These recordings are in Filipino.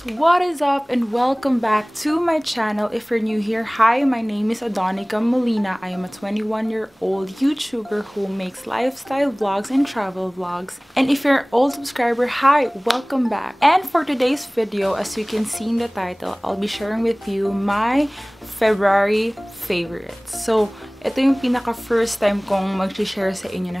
What is up and welcome back to my channel. If you're new here, hi, my name is Adonica Molina. I am a 21-year-old YouTuber who makes lifestyle vlogs and travel vlogs. And if you're an old subscriber, hi, welcome back. And for today's video, as you can see in the title, I'll be sharing with you my February favorites. So, ito yung pinaka first time kong mag-share sa inyo na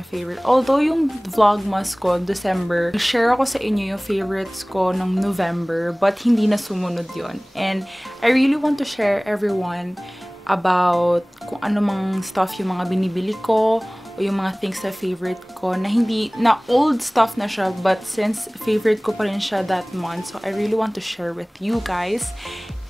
favorite. Although yung vlogmas ko, December, share ako sa inyo yung favorites ko ng November, but hindi na sumunod yon And I really want to share everyone about kung ano mang stuff yung mga binibili ko, o yung mga things na favorite ko na hindi, na old stuff na siya, but since favorite ko pa rin siya that month, so I really want to share with you guys.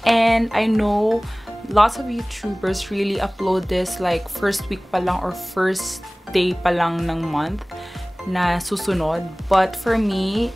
And I know lots of YouTubers really upload this like first week pa lang or first day pa lang ng month na susunod. But for me,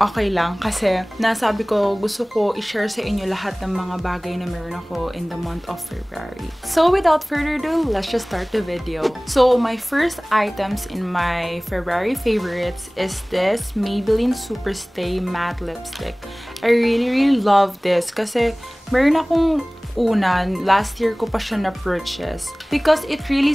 okay lang kasi nasabi ko gusto ko i-share sa inyo lahat ng mga bagay na meron ako in the month of February. So without further ado, let's just start the video. So my first items in my February favorites is this Maybelline Superstay Matte Lipstick. I really really love this kasi meron akong una, last year ko pa siya na-purchase because it really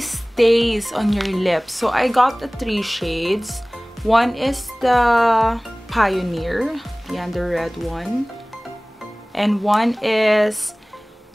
stays on your lips. So I got the three shades. One is the Pioneer. Yan, the red one. And one is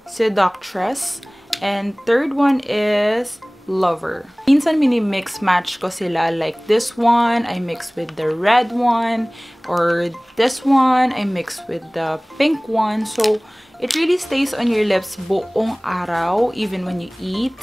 Seductress. And third one is Lover. Minsan mini-mix match ko sila. Like this one, I mix with the red one. Or this one, I mix with the pink one. So, it really stays on your lips buong araw, even when you eat.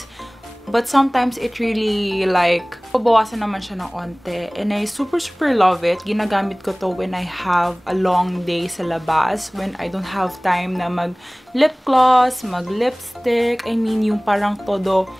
But sometimes it really like, pabawasan naman siya ng onte. And I super super love it. Ginagamit ko to when I have a long day sa labas. When I don't have time na mag lip gloss, mag lipstick. I mean, yung parang todo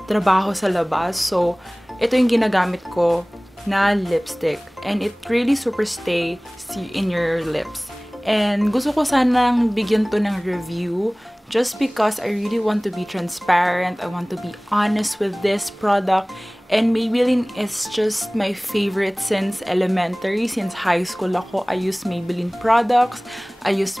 trabaho sa labas. So, ito yung ginagamit ko na lipstick. And it really super stay in your lips. And gusto ko sanang bigyan to ng review just because I really want to be transparent. I want to be honest with this product. And Maybelline is just my favorite since elementary. Since high school ako, I used Maybelline products. I used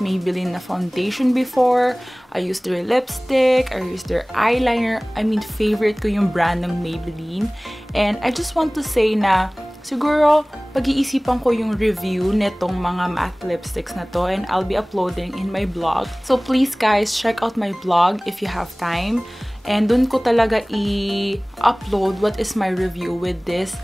Maybelline na foundation before. I used their lipstick. I used their eyeliner. I mean, favorite ko yung brand ng Maybelline. And I just want to say na siguro pag-iisipan ko yung review nitong mga matte lipsticks na to and I'll be uploading in my blog. So please guys, check out my blog if you have time. And dun ko talaga i-upload what is my review with this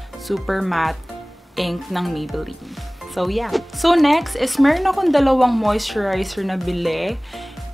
super matte ink ng Maybelline. So yeah. So next is meron akong dalawang moisturizer na bili.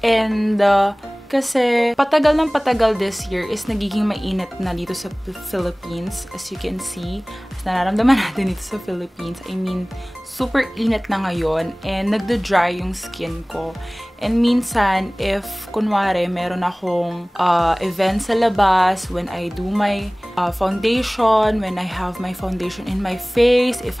And uh, kasi patagal ng patagal this year is nagiging mainit na dito sa Philippines. As you can see, as nararamdaman natin dito sa Philippines. I mean, super init na ngayon and nagda-dry yung skin ko. And minsan, if kunwari meron akong uh, event sa labas, when I do my uh, foundation, when I have my foundation in my face, if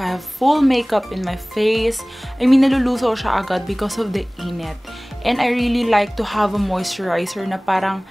I have full makeup in my face, I mean, nalulusaw siya agad because of the init. And I really like to have a moisturizer na parang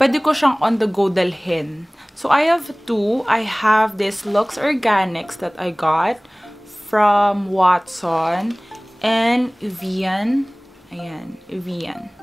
pwede ko siyang on the go dalhin. So I have two. I have this Lux Organics that I got from Watson and Evian Ayan, Evian.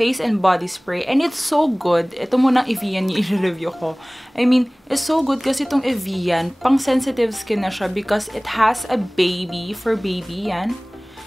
Face and body spray. And it's so good. Ito muna Evian yung i-review ko. I mean, it's so good kasi itong Evian, pang sensitive skin na siya because it has a baby for baby yan.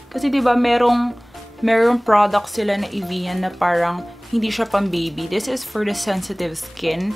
Kasi 'di ba merong merong product sila na Evian na parang hindi siya pang baby. This is for the sensitive skin.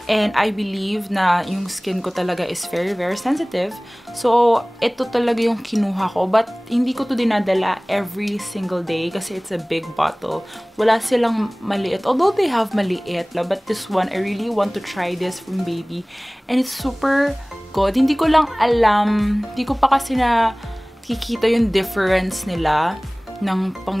And I believe na yung skin ko talaga is very, very sensitive. So, ito talaga yung kinuha ko. But, hindi ko to dinadala every single day kasi it's a big bottle. Wala silang maliit. Although they have maliit, but this one, I really want to try this from baby. And it's super good. Hindi ko lang alam, hindi ko pa kasi na kikita yung difference nila ng pang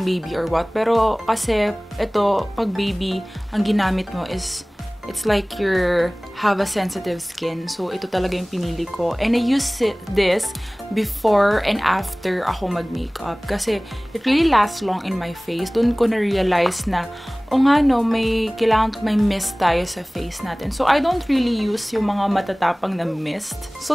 baby or what. Pero kasi ito, pag baby, ang ginamit mo is it's like you have a sensitive skin. So, ito talaga yung pinili ko. And I use this before and after ako mag-makeup. Kasi it really lasts long in my face. Doon ko na-realize na, o nga no, may kailangan may mist tayo sa face natin. So, I don't really use yung mga matatapang na mist. So,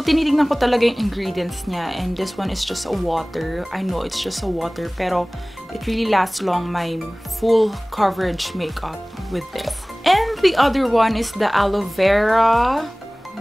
tinitingnan ko talaga yung ingredients niya. And this one is just a water. I know it's just a water. Pero, it really lasts long my full coverage makeup with this. And the other one is the aloe vera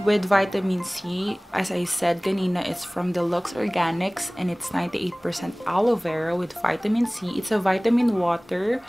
with vitamin C. As I said kanina, it's from Deluxe Organics and it's 98% aloe vera with vitamin C. It's a vitamin water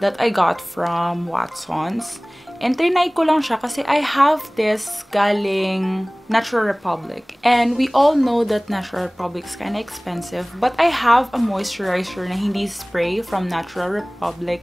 that I got from Watson's. And trinay ko lang siya kasi I have this galing Natural Republic. And we all know that Natural Republic is kinda expensive. But I have a moisturizer na hindi spray from Natural Republic.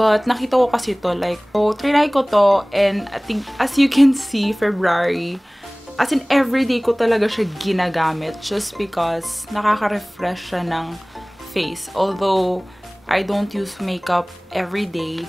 But, nakita ko kasi to, like, so, trinay ko to, and I think, as you can see, February, as in, everyday ko talaga siya ginagamit just because nakaka-refresh siya ng face. Although, I don't use makeup every day.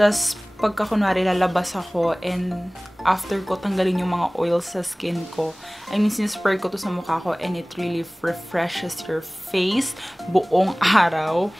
Tapos, pagka kunwari lalabas ako and after ko tanggalin yung mga oils sa skin ko, I mean, sinispray ko to sa mukha ko and it really refreshes your face buong araw.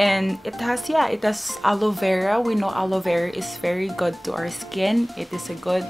And it has, yeah, it has aloe vera. We know aloe vera is very good to our skin. It is a good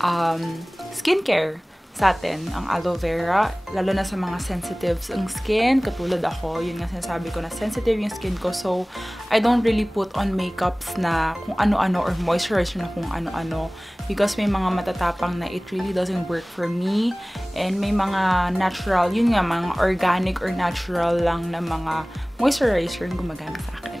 um, skincare sa atin, ang aloe vera. Lalo na sa mga sensitives ang skin. Katulad ako, yun nga sinasabi ko na sensitive yung skin ko. So, I don't really put on makeups na kung ano-ano or moisturizer na kung ano-ano. Because may mga matatapang na it really doesn't work for me. And may mga natural, yun nga, mga organic or natural lang na mga moisturizer yung gumagana sa akin.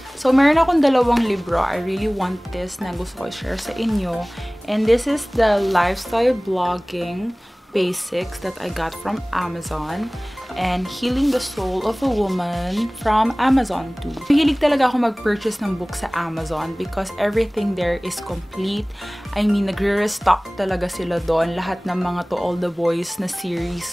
so, meron akong dalawang libro. I really want this na gusto ko share sa inyo. And this is the lifestyle blogging basics that I got from Amazon and Healing the Soul of a Woman from Amazon too. Mahilig talaga ako mag-purchase ng book sa Amazon because everything there is complete. I mean, nagre-restock talaga sila doon. Lahat ng mga To All the Boys na series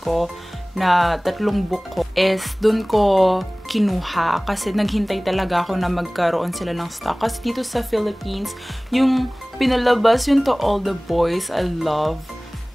ko na tatlong book ko is doon ko kinuha kasi naghintay talaga ako na magkaroon sila ng stock. Kasi dito sa Philippines, yung pinalabas yung To All the Boys I Love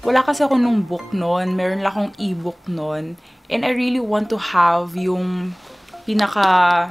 wala kasi ako nung book noon. Meron lang akong e-book noon. And I really want to have yung pinaka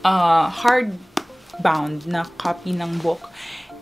uh, hardbound na copy ng book.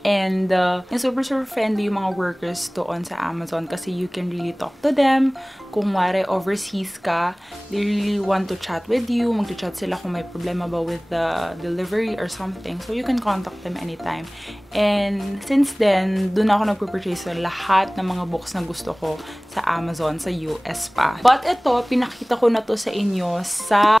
And uh, super super friendly yung mga workers doon sa Amazon kasi you can really talk to them. Kung wari overseas ka, they really want to chat with you. Mag-chat sila kung may problema ba with the delivery or something. So you can contact them anytime. And since then, doon ako nagpo-purchase ng lahat ng mga books na gusto ko sa Amazon, sa US pa. But ito, pinakita ko na to sa inyo sa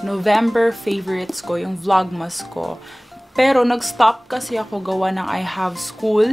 November favorites ko, yung vlogmas ko. Pero nag-stop kasi ako gawa ng I have school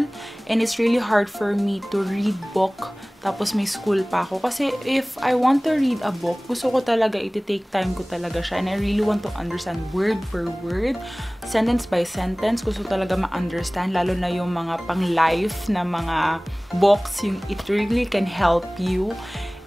and it's really hard for me to read book tapos may school pa ako. Kasi if I want to read a book, gusto ko talaga, iti-take time ko talaga siya and I really want to understand word per word, sentence by sentence. Gusto talaga ma-understand, lalo na yung mga pang-life na mga books, yung it really can help you.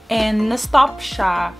And na-stop siya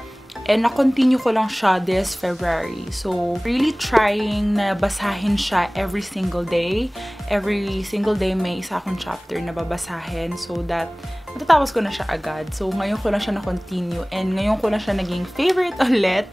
And na-continue ko lang siya this February. So, really trying na basahin siya every single day. Every single day may isa akong chapter na babasahin so that matatapos ko na siya agad. So, ngayon ko lang siya na-continue. And ngayon ko lang siya naging favorite ulit.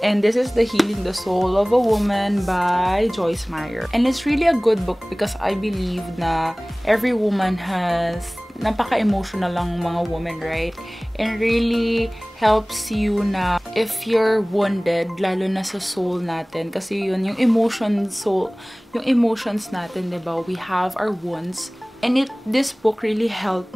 And this is The Healing the Soul of a Woman by Joyce Meyer. And it's really a good book because I believe na every woman has napaka-emotional lang mga women, right? And really helps you na if you're wounded, lalo na sa soul natin, kasi yun, yung emotion, soul, yung emotions natin, ba? We have our wounds. And it, this book really helped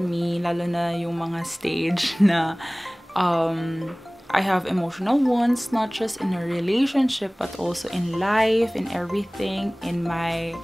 me, lalo na yung mga stage na um, I have emotional wounds, not just in a relationship, but also in life, in everything, in my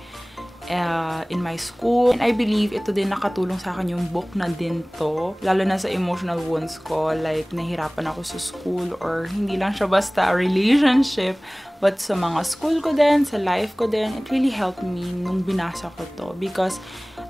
uh, in my school. And I believe ito din nakatulong sa akin yung book na din to. Lalo na sa emotional wounds ko. Like, nahirapan ako sa school or hindi lang siya basta relationship. But sa mga school ko din, sa life ko din, it really helped me nung binasa ko to. Because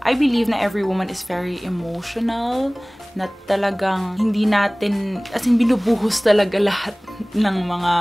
I believe na every woman is very emotional. Na talagang hindi natin, as in binubuhos talaga lahat ng mga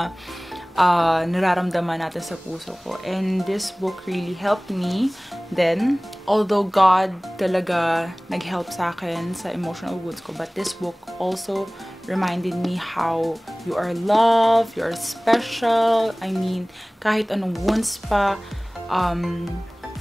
uh, nararamdaman natin sa puso ko. And this book really helped me then. Although God talaga nag-help sa akin sa emotional wounds ko, but this book also reminded me how you are loved, you are special. I mean, kahit anong wounds pa, um,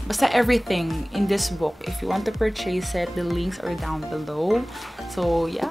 basta everything in this book. If you want to purchase it, the links are down below. So, yeah.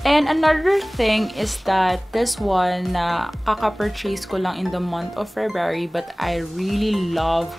And another thing is that this one na uh, kaka-purchase ko lang in the month of February but I really love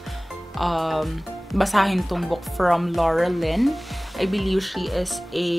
um, basahin tong book from Laura Lynn. I believe she is a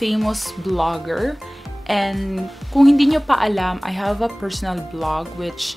famous blogger. And kung hindi nyo pa alam, I have a personal blog which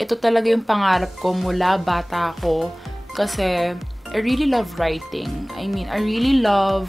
ito talaga yung pangarap ko mula bata ako kasi I really love writing. I mean, I really love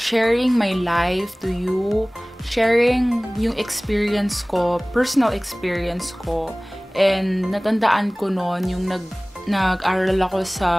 sharing my life to you, sharing yung experience ko, personal experience ko. And natandaan ko noon yung nag nag-aral ako sa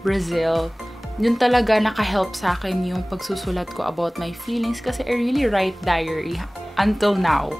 Brazil. Yun talaga naka-help sa akin yung pagsusulat ko about my feelings kasi I really write diary until now.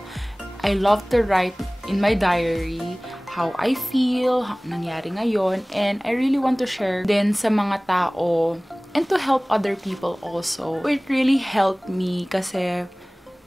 I love to write in my diary how I feel, nangyari ngayon, and I really want to share din sa mga tao and to help other people also. It really helped me kasi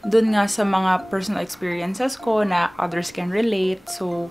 dun nga sa mga personal experiences ko na others can relate. So,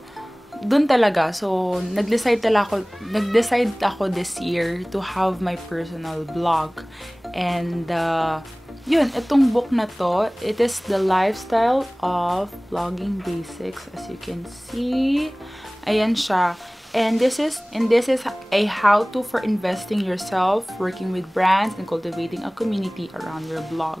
dun talaga. So, nag-decide talaga ako, nag-decide ako this year to have my personal blog. And, uh, yun, itong book na to, it is the lifestyle of blogging basics. As you can see, ayan siya. And this is and this is a how-to for investing yourself, working with brands, and cultivating a community around your blog.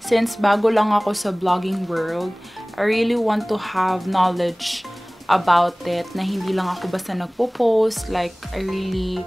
Since bago lang ako sa blogging world, I really want to have knowledge about it na hindi lang ako basta nagpo-post. Like, I really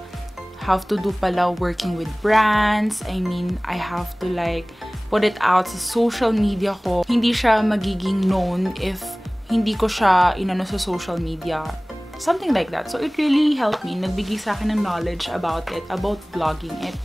have to do pala working with brands. I mean, I have to like put it out sa social media ko. Hindi siya magiging known if hindi ko siya inano sa social media something like that. So it really helped me. Nagbigay sa akin ng knowledge about it, about blogging it.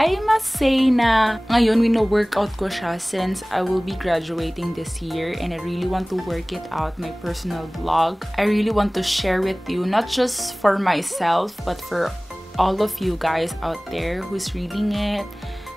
I must say na ngayon wino-workout ko siya since I will be graduating this year and I really want to work it out, my personal blog. I really want to share with you, not just for myself, but for all of you guys out there who's reading it,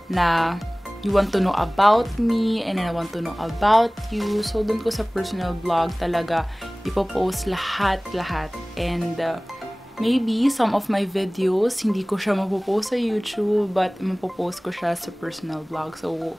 na you want to know about me and I want to know about you. So, dun ko sa personal blog talaga ipopost lahat-lahat. And uh, maybe some of my videos, hindi ko siya mapopost sa YouTube, but mapopost ko siya sa personal blog. So,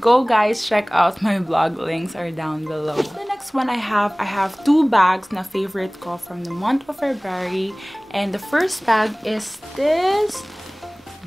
go guys, check out my blog. Links are down below. The next one I have, I have two bags na favorite ko from the month of February. And the first bag is this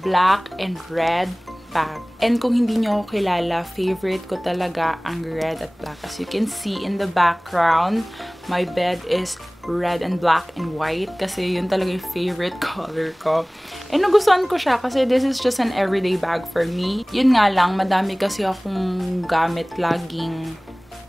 black and red bag. And kung hindi nyo ako kilala, favorite ko talaga ang red at black. As you can see in the background, my bed is red and black and white kasi yun talaga yung favorite color ko. And nagustuhan ko siya kasi this is just an everyday bag for me. Yun nga lang, madami kasi akong gamit laging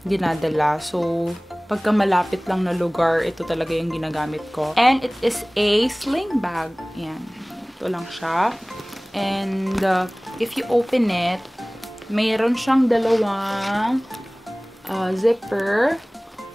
dinadala. So, pagka malapit lang na lugar, ito talaga yung ginagamit ko. And it is a sling bag. Yan. Ito lang siya. And uh, if you open it, mayroon siyang dalawang uh, zipper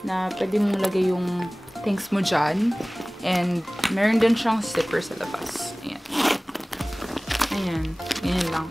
na pwede mong lagay yung things mo dyan. And meron din siyang zipper sa labas. Ayan. Ayan. Ayan lang.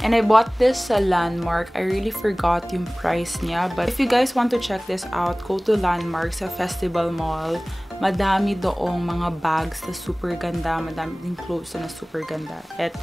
And I bought this sa Landmark. I really forgot yung price niya. But if you guys want to check this out, go to Landmark sa Festival Mall. Madami doong mga bags na super ganda. Madami din clothes na super ganda. At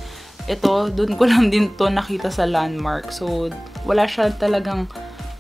ito, dun ko lang din to nakita sa Landmark. So, wala siya talagang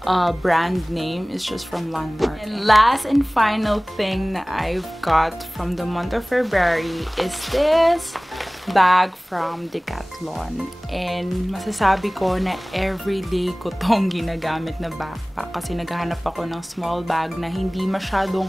uh, brand name. It's just from Landmark. And last and final thing na I've got from the month of February is this bag from Decathlon. And masasabi ko na everyday ko tong ginagamit na backpack kasi naghahanap ako ng small bag na hindi masyadong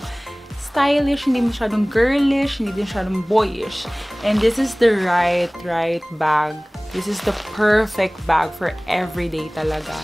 stylish, hindi masyadong girlish, hindi din masyadong boyish. And this is the right, right bag. This is the perfect bag for everyday talaga.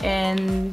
And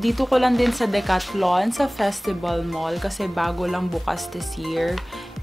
dito ko lang din sa Decathlon, sa Festival Mall, kasi bago lang bukas this year.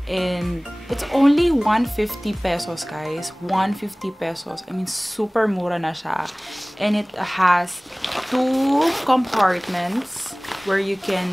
And it's only 150 pesos, guys. 150 pesos. I mean, super mura na siya. And it has two compartments where you can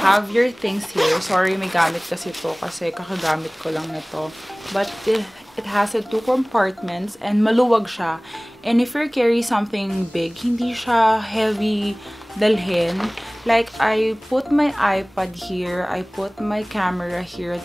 have your things here. Sorry, may gamit kasi to kasi kakagamit ko lang nito. But it, has a two compartments and maluwag siya. And if you carry something big, hindi siya heavy dalhin. Like, I put my iPad here, I put my camera here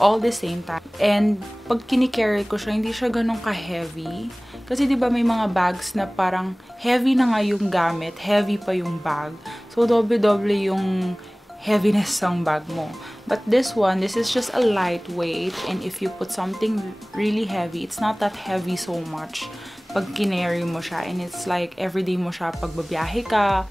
all the same time. And pag kinikarry ko siya, hindi siya ganun ka-heavy. Kasi 'di ba may mga bags na parang heavy na nga yung gamit, heavy pa yung bag. So doble-doble yung heaviness ng bag mo. But this one, this is just a lightweight and if you put something really heavy, it's not that heavy so much pag kinary mo siya and it's like everyday mo siya pag babiyahe ka,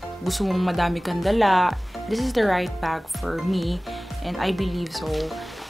gusto mong madami kang dala, this is the right bag for me and I believe so.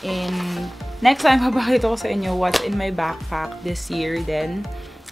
And next time, papakita ko sa inyo what's in my backpack this year then.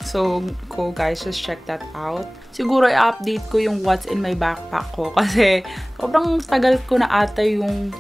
So, go guys, just check that out. Siguro i-update ko yung what's in my backpack ko kasi sobrang tagal ko na ata yung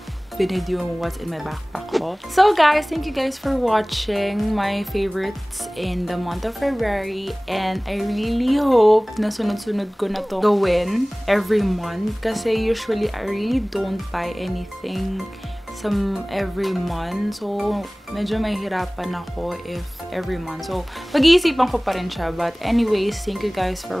video what's in my backpack ko. So guys, thank you guys for watching my favorites in the month of February and I really hope na sunod-sunod ko na to gawin every month kasi usually I really don't buy anything some every month. So, medyo mahirapan ako if every month. So, pag-iisipan ko pa rin siya. But anyways, thank you guys for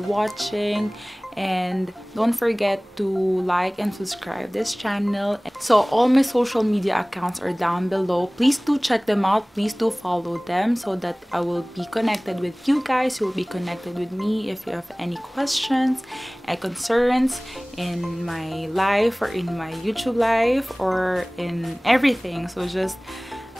watching. And don't forget to like and subscribe this channel. So all my social media accounts are down below. Please do check them out. Please do follow them so that I will be connected with you guys. You will be connected with me if you have any questions and concerns in my life or in my YouTube life or in everything. So just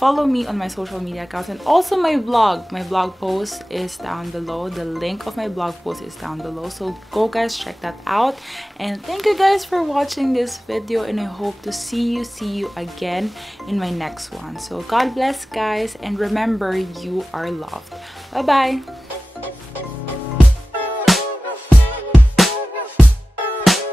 follow me on my social media accounts and also my blog. My blog post is down below. The link of my blog post is down below. So go guys check that out. And thank you guys for watching this video and i hope to see you see you again in my next one. So god bless guys and remember you are loved. Bye bye